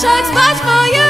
Chuck Splash for you.